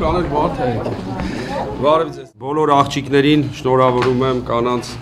կաներ բարդ է Բարև ձեզ։ Բոլոր աղջիկներին շնորհավորում եմ կանանց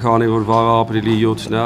քանի որ վաղ ապրիլի 7-ն է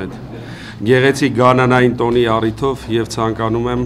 այդ գեղեցիկ գանանային տոնի առիթով եւ ցանկանում եմ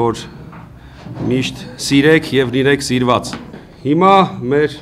որ միշտ սիրեք եւ լինեք սիրված։ Հիմա մեր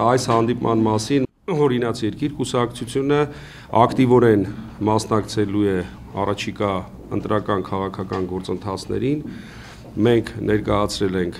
այս հանդիպման մասին օրինաց երկիր կուսակցությունը ակտիվորեն մասնակցելու է առաջիկա ընտրական քաղաքական գործընթացներին մենք ներկայացրել ենք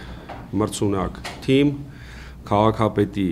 մրցունակ թիմ քաղաքապետի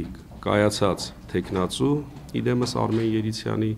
կայացած տեխնացու իդեմս Արմեն Երիցյանի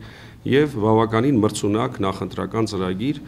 եւ բավականին մրցունակ նախընտրական ծրագիր,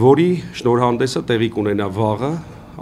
որի շնորհանդեսը տեղի կունենա վաղը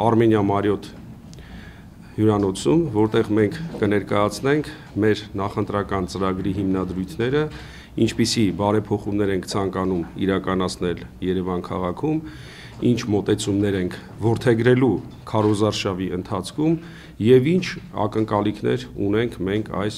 Արմենիա Մարիոտ հյուրանոցում, որտեղ մենք կներկայացնենք մեր նախընտրական ծրագրի հիմնադրույթները, ինչպիսի բարեփոխումներ ենք ցանկանում իրականացնել Երևան քաղաքում, ինչ մոտեցումներ ենք որթեգրելու քարոզարշավի ընթացքում եւ ինչ ակնկալիքներ ունենք մենք այս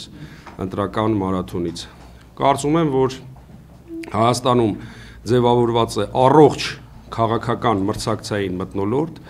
ընտրական մարաթոնից։ Կարծում եմ, որ Հայաստանում ձևավորված է առողջ քաղաքական մրցակցային մտնոլորտ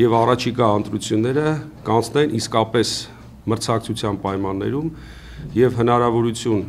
եւ առաջիկա ընտրությունները կանցնեն իսկապես մրցակցության պայմաններում եւ հնարավորություն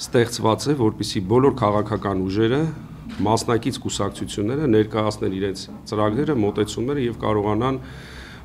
ստեղծված է, որպիսի բոլոր քաղաքական ուժերը մասնակից կուսակցությունները ներկայացնեն իրենց ծրագրերը, մոտեցումները եւ կարողանան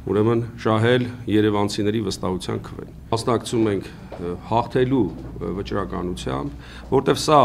ուրեմն շահել Երևանցիների վստահության քվեն։ Մասնակցում ենք հաղթելու վճռականությամբ, որտեվ սա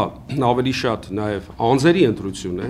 ավելի շատ նաև անձերի ընտրություն է,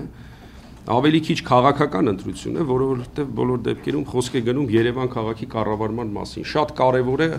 ավելի քիչ քաղաքական ընտրություն է, որովհետև բոլոր դեպքերում խոսք է գնում Երևան քաղաքի կառավարման մասին։ Շատ կարևոր է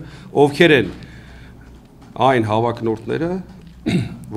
ովքեր են այն հավակնորդները,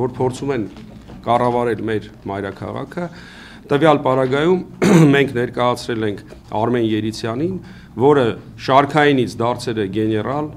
որ փորձում են կառավարել մեր մայրաքաղաքը։ Տվյալ պարագայում մենք ներկայացրել ենք Արմեն Երիցյանին, որը շարքայինից դարձել է գեներալ,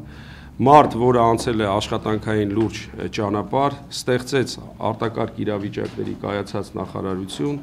մարդ, որը անցել է աշխատանքային լուրջ ճանապարհ, ստեղծեց արտակարգ իրավիճակների կայացած նախարարություն,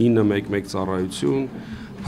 911 ծառայություն,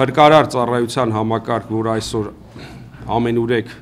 հրկարար ծառայության համակարգ, որ այսօր ամենուրեք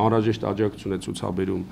անհրաժեշտ աջակցություն է ցուցաբերում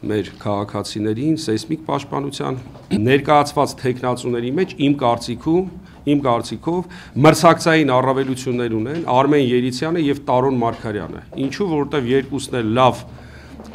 մեր քաղաքացիներին սեյսմիկ պաշտպանության ներկայացված տեխնացուների մեջ իմ կարծիքում իմ կարծիքով մրցակցային առավելություններ ունեն Արմեն Երիցյանը եւ Տարոն Մարկարյանը։ Ինչու, որովհետեւ երկուսն էլ լավ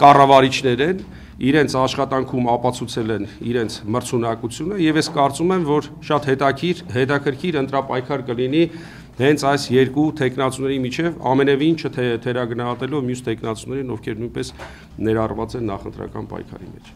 կառավարիչներ են, իրենց աշխատանքում ապացուցել են իրենց մրցունակությունը եւ ես կարծում եմ, որ շատ հետաքրքիր հետաքրքիր ընտրապայքար կլինի հենց այս երկու տեխնացուների միջև ամենևին չթերագնահատելով մյուս տեխնացուներին, ովքեր նույնպես ներառված են նախընտրական պայքարի մեջ։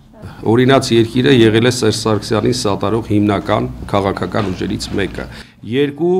Օրինաց երկիրը եղել է Սերժ Սարգսյանի սատարող հիմնական քաղաքական ուժերից մեկը։ Երկու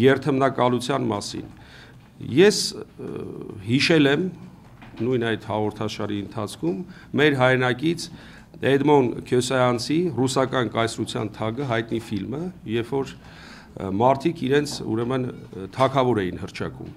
երթմնակալության մասին։ Ես հիշել եմ նույն այդ հաղորդաշարի ընթացքում մեր հայրենակից Էդմոն Քյոսայանցի ռուսական կայսրության թագը հայտնի ֆիլմը, երբ որ մարդիկ իրենց ուրեմն թակավոր էին հրճակում։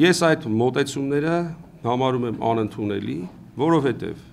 Ես այդ մոտեցումները համարում եմ անընդունելի, որովհետև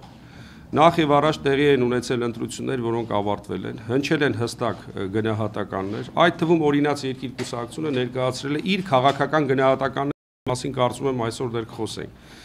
նախ եւ առաջ տեղի են ունեցել ընտրություններ, որոնք ավարտվել են, հնչել են հստակ գնահատականներ, այդ թվում օրինաց երկիր կուսակցությունը ներկայացրել է իր քաղաքական գնահատականների մասին կարծում եմ այսօր դեռ խոսենք։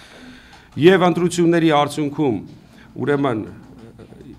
Եվ ընտրությունների արդյունքում ուրեմն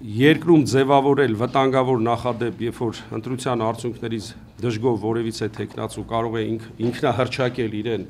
երկրում ձևավորել վտանգավոր նախադեպ, երբ որ ընտրության արդյունքներից դժգոհ որևիցե տեխնացու կարող է ինք, ինքնահրճակել իրեն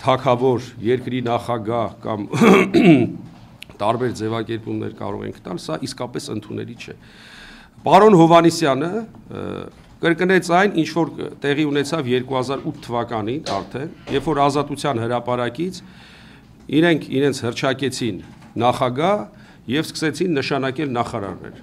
թակավոր երկրի նախագահ կամ տարբեր ձևակերպումներ կարող են տալ, սա իսկապես ընդունելի չէ։ Պարոն Հովանիսյանը կրկնեց այն, ինչ որ տեղի ունեցավ 2008 թվականին արդեն, երբ որ ազատության հրապարակից իրենք իրենց հրճակեցին նախագահ եւ սկսեցին նշանակել նախարարներ։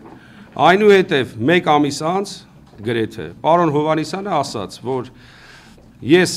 Այնուհետև 1 ամիս անց գրեթե պարոն Հովանիսյանը ասաց, որ ես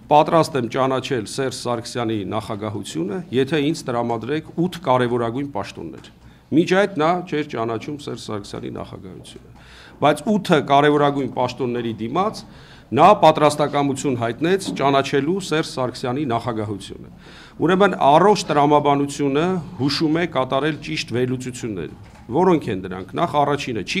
պատրաստ եմ ճանաչել Սերժ Սարգսյանի նախագահությունը, եթե ինձ տրամադրեք 8 կարևորագույն պաշտոններ։ Միջ այդ նա չէր ճանաչում Սերժ Սարգսյանի նախագահությունը։ Բայց 8 կարևորագույն պաշտոնների դիմաց նա պատրաստակամություն հայտնեց ճանաչելու Սերժ Սարգսյանի նախագահությունը։ Ուրեմն առողջ տրամաբանությունը հուշում է կատարել ճիշտ վերլուծություններ։ Որոնք են դրանք։ Նախ առաջինը չի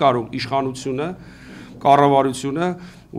կարող իշխանությունը, կառավարությունը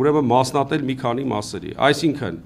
ուրեմն մասնատել մի քանի մասերի։ Այսինքն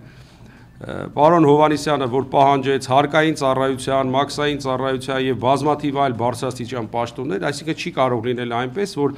Պարոն Հովանիսյանը, որ պահանջեց հարկային ծառայության, մաքսային ծառայության եւ բազմաթիվ այլ բարձրաստիճան պաշտոններ, այսինքն չի կարող լինել այնպես, որ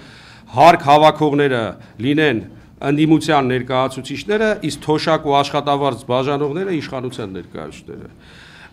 հարկ հավաքողները լինեն ընդդիմության ներկայացուցիչները, իսկ թոշակ ու աշխատավարձ բաժանողները իշխանության ներկայացուցիչները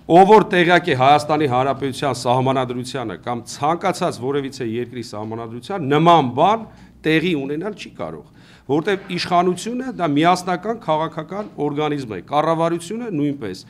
ով որ տեղյակ է Հայաստանի Հանրապետության սահմանադրությանը կամ ցանկացած որևիցե երկրի սահմանադրության նման բան տեղի ունենալ չի կարող որտեղ իշխանությունը դա միասնական քաղաքական օրգանիզմ է կառավարությունը նույնպես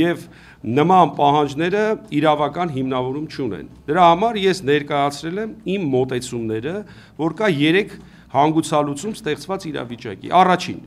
եւ նման պահանջները իրավական հիմնավորում չունեն դրա համար ես ներկայացրել եմ իմ մոտեցումները որ կա 3 հանգուցալուծում ստեղծված իրավիճակի առաջին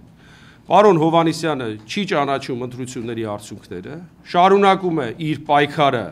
Պարոն Հովանիսյանը չի ճանաչում ընտրությունների արդյունքները, շարունակում է իր պայքարը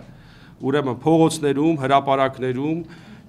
ուրեմն փողոցներում, հրապարակներում,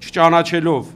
չճանաչելով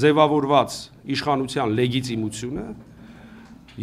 ձևավորված իշխանության լեգիտիմությունը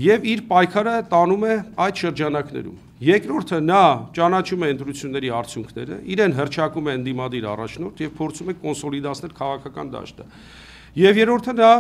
եւ իր պայքարը տանում է այդ շրջանակներում։ Երկրորդը նա ճանաչում է ընտրությունների արդյունքները, իրեն հրճակում է ընդդիմադիր առաջնորդ եւ փորձում է կոնսոլիդացնել քաղաքական դաշտը։ Եվ երրորդը նա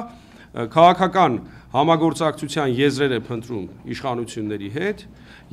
քաղաքական համագործակցության եզրեր է փնտրում իշխանությունների հետ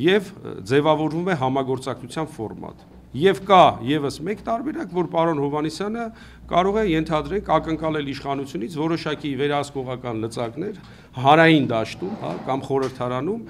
եւ ձևավորվում է համագործակցության ֆորմատ։ Եվ կա եւս մեկ տարբերակ, որ պարոն Հովանիսյանը կարող է ենթադրենք ակնկալել իշխանությունից որոշակի վերահսկողական լծակներ հարային դաշտում, հա, կամ խորհրդարանում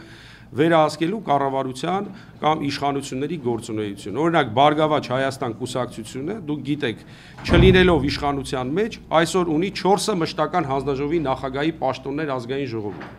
վերահսկելու կառավարության կամ իշխանությունների գործունեություն։ Օրինակ Բարգավաճ Հայաստան կուսակցությունը, դուք գիտեք, չլինելով իշխանության մեջ, այսօր ունի 4-ը մշտական հանձնաժողովի նախագահի պաշտոններ ազգային ժողովում։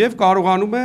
Եվ կարողանում է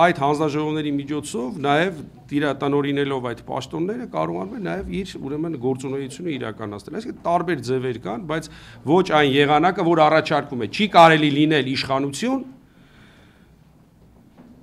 այդ հանձնաժողովների միջոցով նաև տիրատնորինելով այդ պաշտոնները կարողանում է նաև իր ուրեմն գործունեությունը իրականացնել։ Այսինքն տարբեր ձևեր կան, բայց ոչ այն եղանակը, որ առաջարկում է, չի կարելի լինել իշխանություն,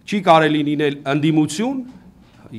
չի կարելի լինել ընդդիմություն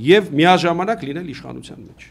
եւ միաժամանակ լինել իշխանության մեջ։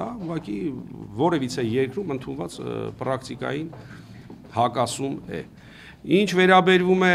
Դա ուղղակի որևիցե երկրում ընդունված պրակտիկային հակասում է։ Ինչ վերաբերվում է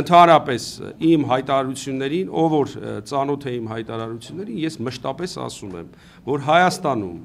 ընդհանրապես իմ հայտարարություններին, ով որ ծանոթ է իմ հայտարարություններին, ես մշտապես ասում եմ, որ Հայաստանում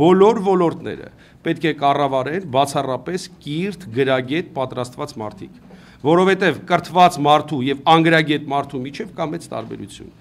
բոլոր ոլորտները պետք է կառավարեն բացառապես կիրթ, գրագետ պատրաստված մարդիկ որովհետև կրթված մարդու եւ անգրագետ մարդու միջև կա մեծ տարբերություն։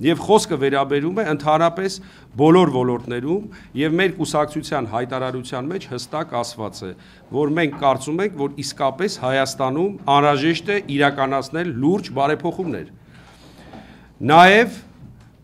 Եվ խոսքը վերաբերում է ընդհանրապես բոլոր ոլորտներում եւ մեր կուսակցության հայտարարության մեջ հստակ ասված է, որ մենք կարծում ենք, որ իսկապես Հայաստանում անհրաժեշտ է իրականացնել լուրջ բարեփոխումներ։ Նաեւ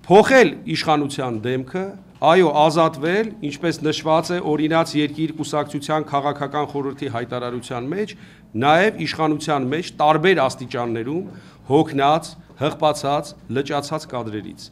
փոխել իշխանության դեմքը, այո, ազատվել, ինչպես նշված է օրինաց երկիր կուսակցության քաղաքական խորհրդի հայտարարության մեջ, նաև իշխանության մեջ տարբեր աստիճաններում հոգնած, հղպացած, լճացած կադրերից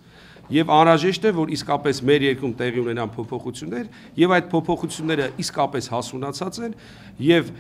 եւ անհրաժեշտ է որ իսկապես մեր երկրում տեղի ունենան փոփոխություններ եւ այդ փոփոխությունները իսկապես հասունացած են եւ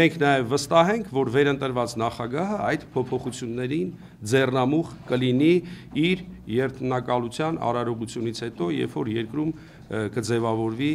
մենք նաեւ վստահ ենք որ վերընտրված նախագահը այդ փոփոխություններին ձեռնամուխ կլինի իր երթնակալության արարողությունից հետո երբ որ երկրում կձևավորվի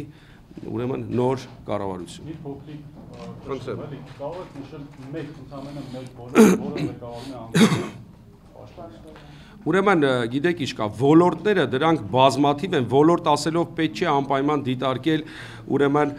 ուրեմն նոր կառավարություն։ Մի փոքրիկ Խնդրեմ։ Կարող եք նշել մեկ, ընդամենը մեկ բոլոր, որը ղեկավարում է անգամ Ուրեմն գիտեք ինչ կա, ոլորտները դրանք բազմաթիվ են, ոլորտ ասելով պետք չէ անպայման դիտարկել ուրեմն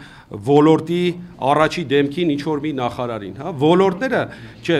ոլորտի առաջի դեմքին ինչ որ մի նախարարին, հա? Ոլորտները, չէ,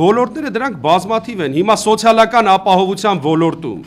ոլորտները դրանք բազմաթիվ են։ Հիմա սոցիալական ապահովության ոլորտում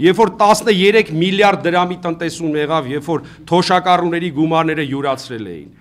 Երբ որ 13 միլիարդ դրամի տնտեսում եղավ, երբ որ թոշակառուների գումարները յուրացրել էին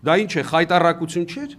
Դա ինչ է, խայտարակություն չէր։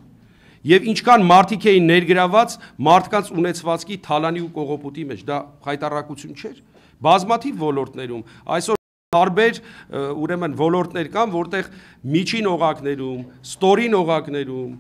Եվ ինչքան մարդիկ էին ներգրաված մարդկանց ունեցվածքի թալանի ու կողոպուտի մեջ, դա խայտարակություն չէր։ Բազմաթիվ ոլորտներում այսօր տարբեր ուրեմն ոլորտներ կան, որտեղ միջին օղակներում, ստորին օղակներում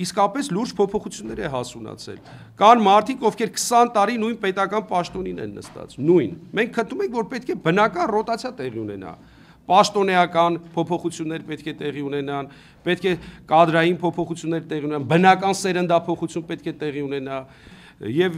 իսկապես լուրջ փոփոխություններ է հասունացել։ Կան մարդիկ, ովքեր 20 տարի նույն պետական պաշտոնին են նստած, նույն։ Մենք քտում ենք, որ պետք է բնական ռոտացիա տեղի ունենա պաշտոնեական փոփոխություններ պետք է տեղի ունենան, պետք է կադրային փոփոխություններ տեղի ունենան, բնական սերնդափոխություն պետք է տեղի ունենա եւ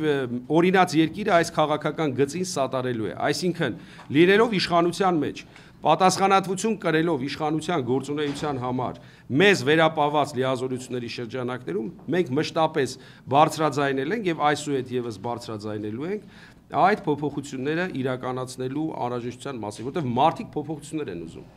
օրինաց երկիրը այս քաղաքական գծին սատարելու է այսինքն լինելով իշխանության մեջ պատասխանատվություն կրելով իշխանության գործունեության համար մեզ վերապահված լիազորությունների շրջանակներում մենք մշտապես բարձրաձայնել ենք եւ այսուհետ եւս բարձրաձայնելու ենք այդ փոփոխությունները իրականացնելու անհրաժեշտության մասին, որտեղ մարդիկ փոփոխություններ են ուզում։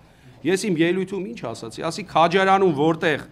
Ես իմ ելույթում ինչ ասացի, ասի Քաջարանում որտեղ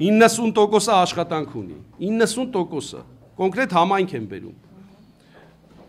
90%-ը աշխատանք ունի, 90%-ը կոնկրետ համայնք են բերում։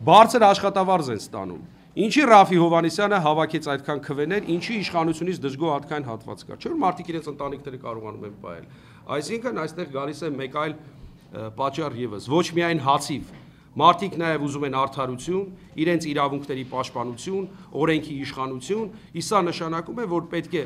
Բարձր աշխատավարձ են ստանում։ Ինչի Ռաֆի Հովանեսյանը հավաքեց այդքան քվեներ, ինչի իշխանությունից դժգոհ այդքան հատված կա։ Չէ՞ որ մարդիկ իրենց ընտանիքները կարողանում են պահել։ Այսինքն այստեղ գալիս է մեկ այլ պատճառ եւս ոչ միայն հացիվ Մարդիկ նաև ուզում են արդարություն, իրենց իրավունքների պաշտպանություն, օրենքի իշխանություն, իսկ սա նշանակում է, որ պետք է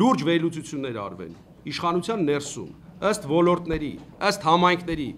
լուրջ վերլուծություններ արվեն իշխանության ներսում, ըստ ոլորտների, ըստ համայնքների,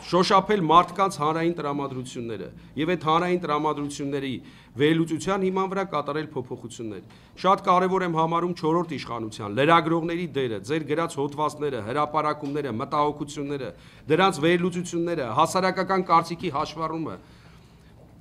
շոշափել մարդկանց հանրային տրամադրությունները եւ այդ հանրային տրամադրությունների վերլուծության հիման վրա կատարել փոփոխություններ։ Շատ կարեւոր եմ համարում 4-րդ իշխանության լրագրողների դերը, ձեր գրած հոդվածները, հրապարակումները, մտահոգությունները, դրանց վերլուծությունները, հասարակական կարծիքի հաշվառումը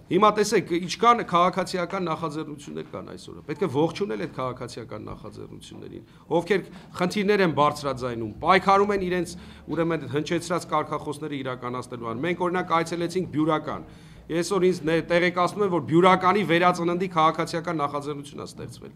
Հիմա տեսեք, ինչքան քաղաքացիական նախաձեռնություններ կան այսօր։ Պետք է ողջունել այդ քաղաքացիական նախաձեռնություններին, ովքեր խնդիրներ են բարձրաձայնում, պայքարում են իրենց ուրեմն հնչեցրած կարգախոսները իրականացնելու համար։ Մենք օրինակ այցելեցինք Բյուրական։ Այսօր ինձ տեղեկացնում են, որ Բյուրականի վերածննդի քաղաքացիական նախաձեռնություն է ստեղծվել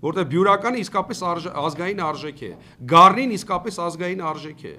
որտեղ բյուրականը իսկապես ազգային արժեք է, գառնին իսկապես ազգային արժեք է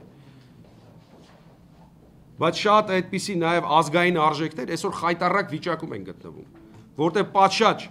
բայց շատ այդպիսի նաև ազգային արժեքներ այսօր խայտարակ վիճակում են գտնվում, որտեղ պատշաճ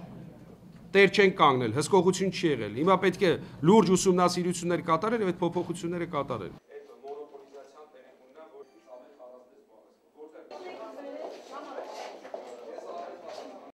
տեր չեն կանգնել, հսկողություն չի եղել։ Հիմա պետք է լուրջ ուսումնասիրություններ կատարել եւ այդ փոփոխությունները կատարել։